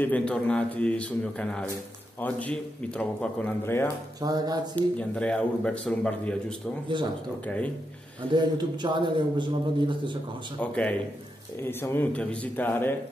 Tutti e bentornati sul mio canale. Oggi mi trovo qua con Andrea Ciao ragazzi, di Andrea Urbex Lombardia, giusto? Esatto. Ok. Andrea YouTube channel e per dire la stessa cosa. Ok. E siamo venuti a visitare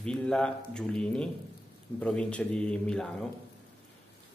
Villa Giulini in provincia di Milano.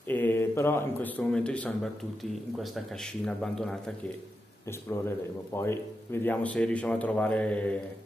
E però in questo momento ci siamo imbattuti in questa cascina abbandonata che esploreremo. Poi vediamo se riusciamo a trovare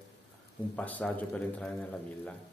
un passaggio per entrare nella villa.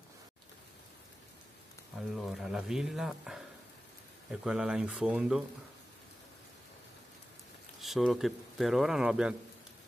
Allora, la villa è quella là in fondo, solo che per ora non abbiamo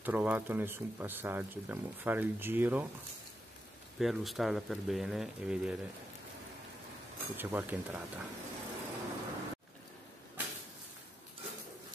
trovato nessun passaggio, dobbiamo fare il giro per lustrarla per bene e vedere se c'è qualche entrata.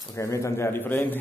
Ok, mentre Andrea riprende,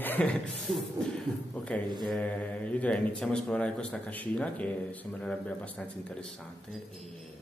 ok, eh, io direi iniziamo a esplorare questa cascina che sembrerebbe abbastanza interessante e,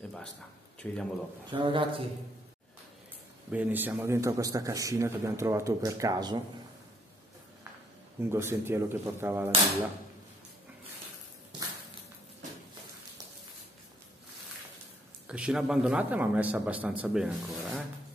e basta. Ci vediamo dopo. Ciao ragazzi. Bene, siamo dentro questa cascina che abbiamo trovato per caso, lungo il sentiero che portava alla villa. Cascina abbandonata ma messa abbastanza bene ancora, eh?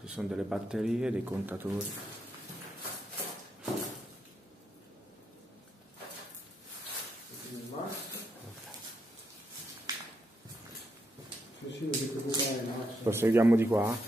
Ci sono delle batterie, dei contatori. Proseguiamo di qua.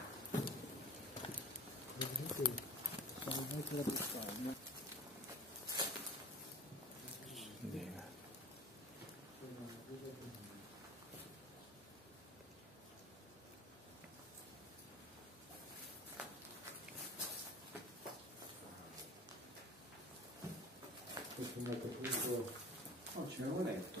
Oh, c'è un letto.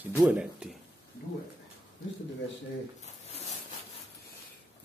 Sì, due letti. Due. Questo deve essere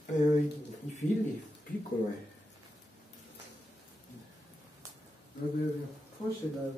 per i, i figli, piccolo è. Forse da,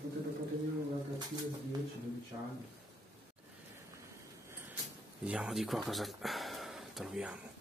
potrebbe contenere una ragazzina di 10-12 anni. Vediamo di qua cosa troviamo.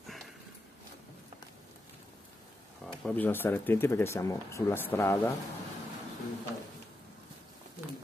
Ah, Poi bisogna stare attenti perché siamo sulla strada. Sì, infatti.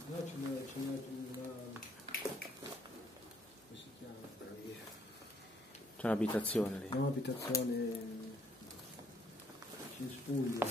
Là ce n'è, ce n'è una... come si chiama? C'è un'abitazione lì. No, abitazione Cespuglio,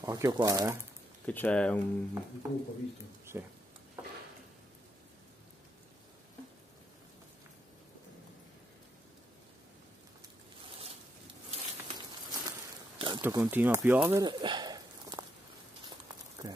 Occhio qua, eh. Che c'è un... un gruppo, visto? Sì. Tanto continua a piovere. Ok.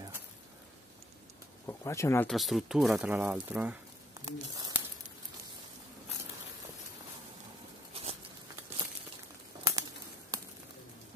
Qua- Qua c'è un'altra struttura tra l'altro, eh.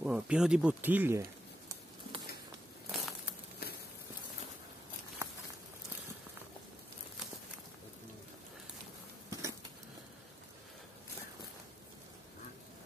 Oh, pieno di bottiglie.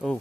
Oh.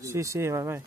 Sì, sì, vai, vai.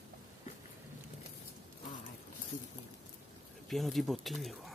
Pieno di bottiglie qua.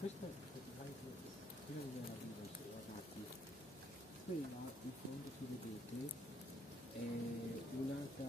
Questa è quella della villa, sì, ragazzi. Quella in fondo se vedete è un'altra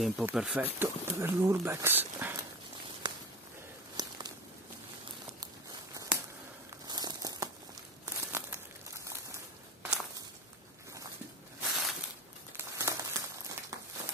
Tempo perfetto per l'Urbex.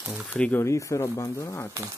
Un frigorifero abbandonato.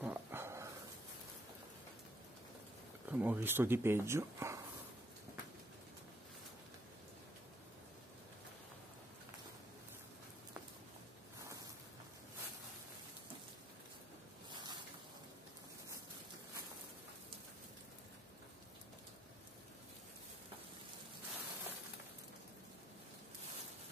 Ah. Come ho visto di peggio.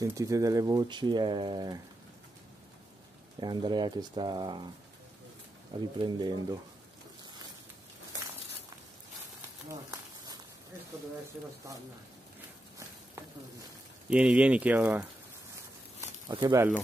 Sentite delle voci è, è Andrea che sta riprendendo. Ah, questo deve essere la stalla. Vieni, vieni che ho... Ma che bello.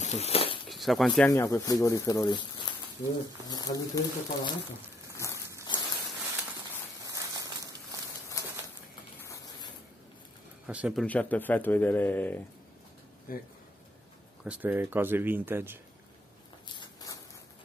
Chissà quanti anni ha quel frigorifero lì. Sì, 30 40. Fa sempre un certo effetto vedere Eh, queste cose vintage.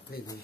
vedi,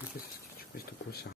c'è questo pulsante.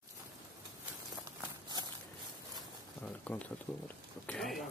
Allora, il contatore. Ok.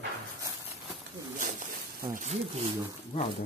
Ah, lì buio, guarda.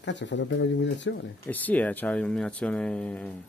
Cazzo, fa bella illuminazione. E sì, eh, c'ha l'illuminazione...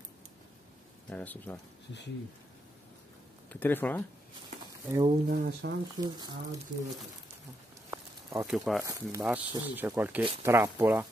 Eh, adesso so. Sì, sì. Che telefono è? È una Samsung A03. Occhio qua in basso, se c'è qualche trappola.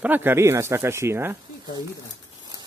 Però è carina sta cascina, eh? Sì, carina.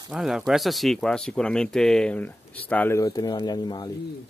Allora, questa sì, qua sicuramente stalle dove tenevano gli animali. Sì.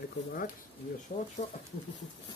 Ecco Max, mio socio.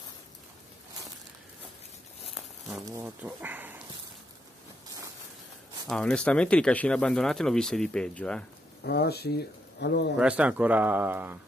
A vuoto. Ah, onestamente di cascine abbandonate ne ho viste di peggio, eh. Ah sì, allora Questa è ancora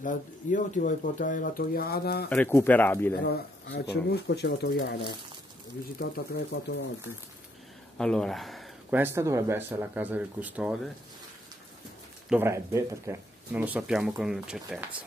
la- io ti voglio portare la Toriana. recuperabile. Allora, a. Cernusco c'è la Toriana. L'ho visitata 3-4 volte. Allora, questa dovrebbe essere la casa del custode. Dovrebbe, perché non lo sappiamo con certezza.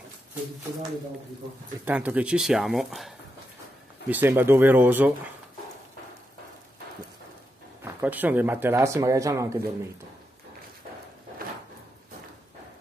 E tanto che ci siamo, mi sembra doveroso. Qua ci sono dei materassi, magari ci hanno anche dormito.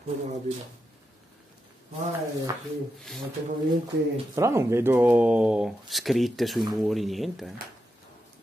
Probabile. Ah, eh, sì, Però non vedo scritte sui muri, niente. eh.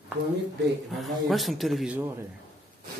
probabilmente, beh, magari... Questo è un televisore.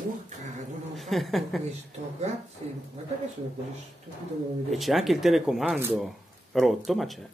Urca, non ho fatto questo, grazie. Guarda che sono così stupido che non vedo. E c'è anche il telecomando rotto, ma c'è.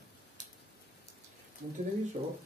Un televisore.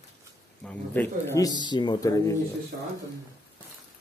Ma un vecchissimo Anni televisore. 60,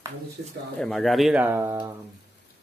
anni 70. Eh, magari la-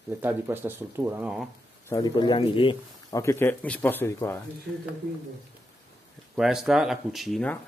l'età di questa struttura, no? Sarà di quegli anni lì. Occhio che mi sposto di qua. eh. Questa la cucina,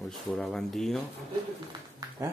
ho il suo lavandino. Eh?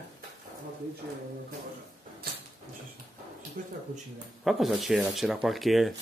Questa è la cucina. Qua cosa c'era? C'era qualche...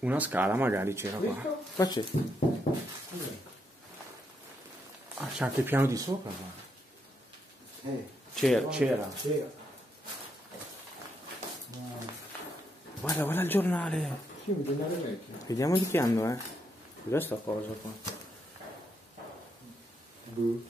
Una scala magari c'era qua. Qua c'è... Ah, c'è anche il piano di sopra qua. Eh. C'era, c'era. C'era. Ma... Guarda, guarda il giornale. Sì, un giornale vecchio. Vediamo di che anno è. Cos'è sta cosa qua? Boh.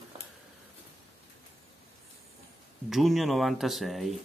Giugno 96.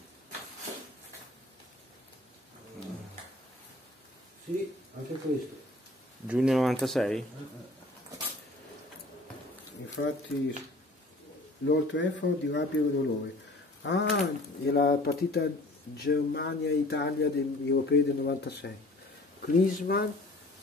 Sì, anche questo. Giugno 96? Infatti Lord Trafford di rabbia e dolore. Ah, è la partita Germania-Italia degli europei del 96. Klinsmann.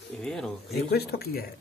È vero. E questo chi è?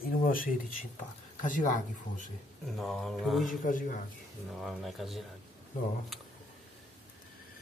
Il numero 16. pa- Casiraghi forse. No, Luigi Casiraghi. no, non è Casinari. No?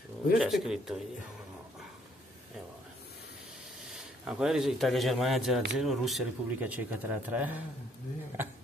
Non c'è è- scritto, vediamo. No. Eh, vabbè. Ah, qua è Italia-Germania 0-0, Russia-Repubblica Ceca 3-3.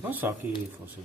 Non so chi fosse.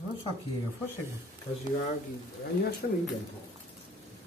Non so chi è, forse Casiraghi. Ah, gli assomiglia un po'.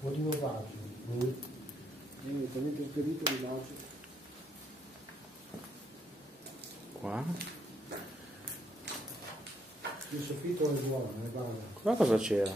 Un po' di Novaggi. Io talmente spedito di Novaggi. Qua? Il soffitto è buono, è bello. Qua cosa c'era?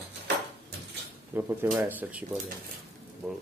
Cosa poteva esserci qua dentro? Boh.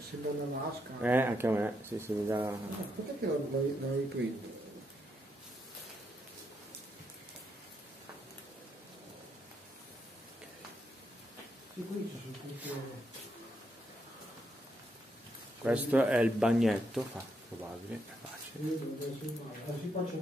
Sembra una vasca. Eh, anche a me, sì, sì, mi dà... Aspetta che la, la, la riprendo. Sì, qui ci sono tutte... Questo è il bagnetto, fa- probabile, è facile.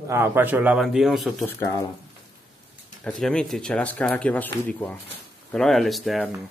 Ah, qua c'è un lavandino un sottoscala. Praticamente c'è la scala che va su di qua, però è all'esterno.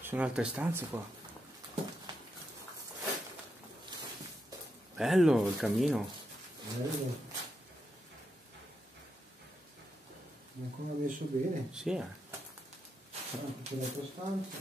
Ci sono altre stanze qua. Bello il camino. Bello. È ancora messo bene. Sì, eh. L'altra stanza.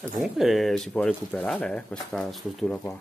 E comunque si può recuperare eh, questa struttura qua.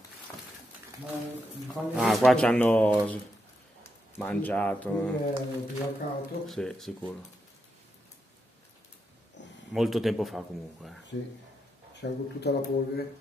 Ah, qua ci hanno mangiato. Bivaccato. Sì, sicuro. Molto tempo fa comunque. eh. Sì, c'è tutta la polvere.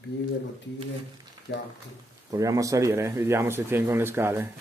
Birre, lattine, piatti. Proviamo a salire, vediamo se tengono le scale.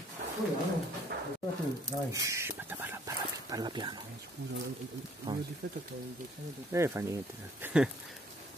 Dai. Parla, parla, parla piano. Scusa, il mio difetto è che ho Eh, fa niente.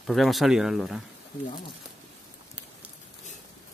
Proviamo a salire allora. Proviamo.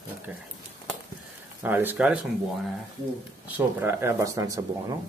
Ok. Ah, le scale sono buone. eh. Sopra è abbastanza buono.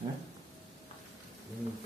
Andiamo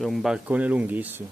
C'è un balcone lunghissimo.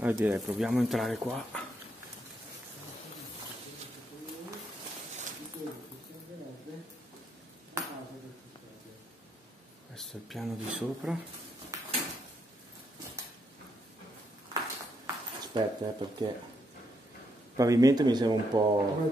Eh, direi proviamo a entrare qua. Questo è il piano di sopra. Aspetta, eh, perché il pavimento mi sembra un po',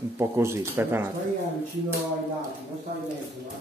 un po' così. Aspetta un attimo. Stai vicino ai lati, non stai in mezzo, ma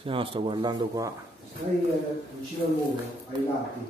Se no, sto guardando qua. stai eh, vicino al muro, ai lati.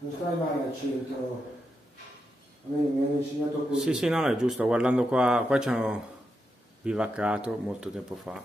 Non stai mai al centro. A me mi hanno insegnato così. Sì, sì, no, no, è giusto. Guardando qua, qua ci hanno bivaccato molto tempo fa.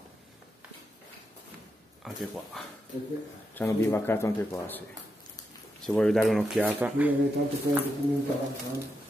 Anche qua. Ci hanno bivaccato anche qua, sì. Se vuoi dare un'occhiata. qui avete tanto per documentare. eh.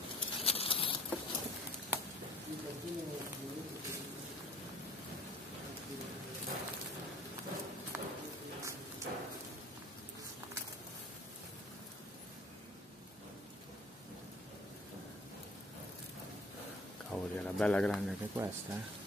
Cavoli, era bella grande anche questa, eh.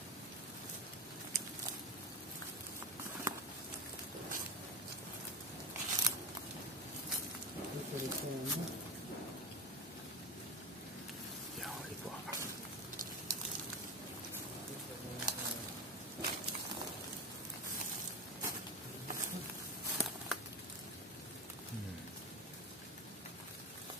Andiamo di qua.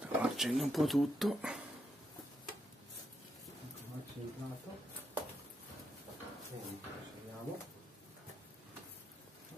Sta marcendo un po' tutto.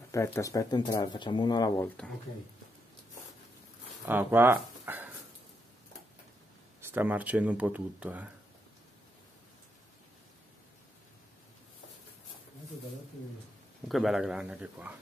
Aspetta, aspetta entrare, facciamo uno alla volta. Ok. Ah, qua sta marcendo un po' tutto, eh. Comunque bella grande anche qua.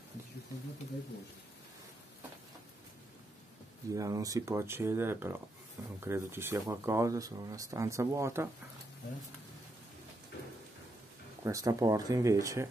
Di là non si può accedere, però non credo ci sia qualcosa, solo una stanza vuota. Questa porta invece,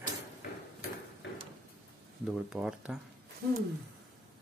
dove porta?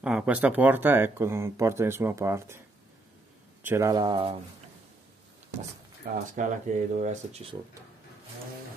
Ah, questa porta, ecco, non porta da nessuna parte. C'era la, la, la scala che doveva esserci sotto.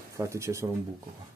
Infatti c'è solo un buco qua.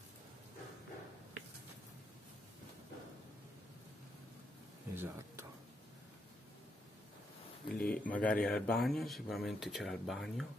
Esatto. Lì magari era il bagno, sicuramente c'era il bagno.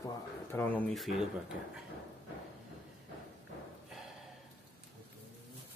Qua però non mi fido perché è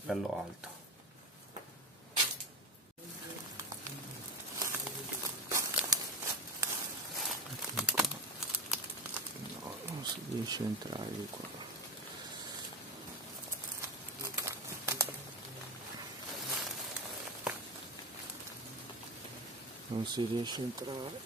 bello alto. No, non si riesce a entrare di qua. Non si riesce a entrare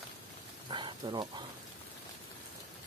però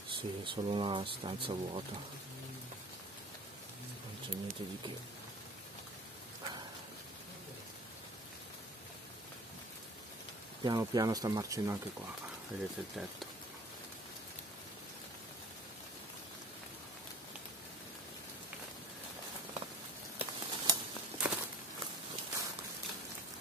sì è solo una stanza vuota. Non c'è niente di che. Piano piano sta marcendo anche qua vedete il tetto.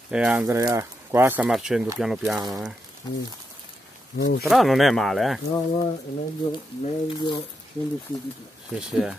E Andrea qua sta marcendo piano piano eh. Mm. Non Però non è male, eh. No, no, è meglio, meglio scendi subito. Sì, sì. eh.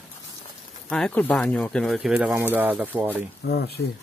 Ah, ecco il bagno che, noi- che vedevamo da, da fuori. Ah, sì.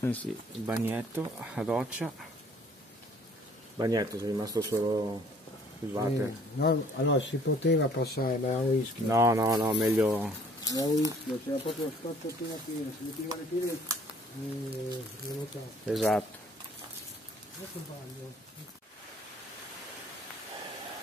Eh sì, il bagnetto, la doccia. Bagnetto, è rimasto solo il water. Eh, no, allora si poteva passare, ma era un rischio. No, no, no, meglio... Era un rischio, c'era proprio lo spazio appena pieno, si metteva le piede eh, le nuotate. Esatto. Ecco.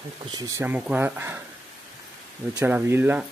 Eccoci, siamo qua dove c'è la villa,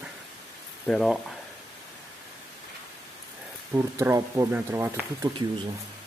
però purtroppo abbiamo trovato tutto chiuso.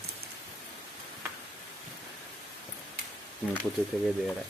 Come potete vedere,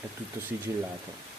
è tutto sigillato.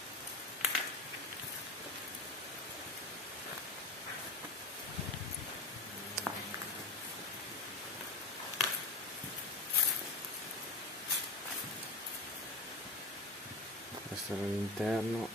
Questo era l'interno.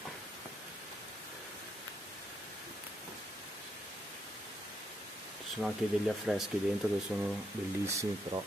Ci sono anche degli affreschi dentro che sono bellissimi, però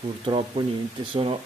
purtroppo niente, sono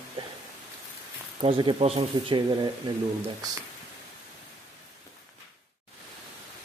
cose che possono succedere nell'urbex.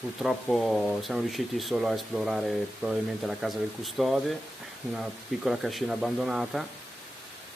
Purtroppo siamo riusciti solo a esplorare probabilmente la casa del custode, una piccola cascina abbandonata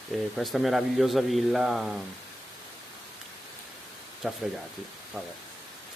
e questa meravigliosa villa ci ha fregati. Vabbè,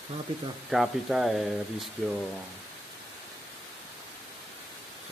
Capita. capita, è il rischio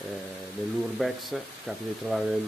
eh, dell'urbex, capita di trovare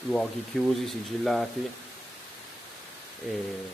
luoghi chiusi, sigillati e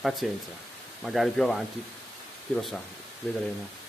pazienza, magari più avanti, chi lo sa, vedremo.